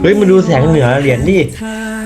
เฮ้ยมาดูแสงเหนือเหรียญดิ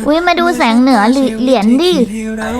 อุ้ยมาดูแสงเหนือเหรีเหรียญดิ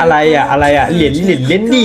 อะไรอะอะไรอะเหรียญเหรียญเหรียญดิ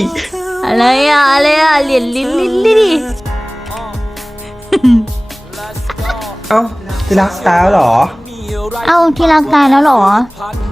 อะไรอะอะไรอะเหรียญลิ้นลิ้นลิ้นดิเอ้าที่รักสตาร์เหรอ เอ้าที่รักตายแล้วเหรอ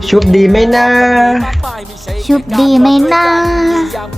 ชุบดีไหมนะ ชุบดีไหมนะ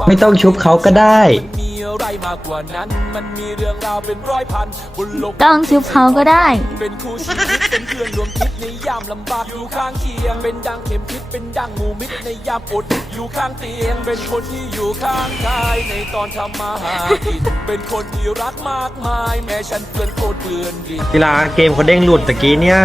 ไม่ต้องชุบเขาก็ได้มีอะ ไรมากกว่านั้น มันมีเรื่องราวเป็นร้อยพันบนโลกต้องชุบเขาก็ได้ เป็นคู่ชีวิตเป็นเพื่อนรวมคิดในยามลำบากอยู่ข้างเคียง เป็นดังเข็มทิศเป็นดังหมูมิตรในยามอดอยู่ข้างเตียง เป็นคนที่อยู่ข้างกายในตอนทำมาหากิน เป็นคนที่รักมากมาย แม้ฉันเพื่อนโคตรเพื่อนดีกีฬาเกมเขาเด้งหลุดตะกี้เนี่ย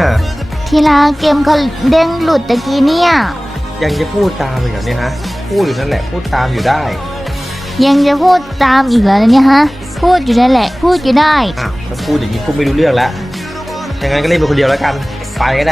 ทีละเกมเขาเด้งหลุดตะกี้เนี่ย ยังจะพูดตามอีกเหรอเนี่ยฮะ พูดอยู่นั่นแหละ พูดตามอยู่ได้ ยังจะพูดตามอีกเหรอเนี่ยฮะ พูดอยู่ได้แหละ พูดอยู่ได้ อ้าวถ้าพูดอย่างนี้พูดไม่รู้เรื่องแล้วอย่างนั้นก็เล่นไปคนเดียวแล้วกัน ไปก็ได้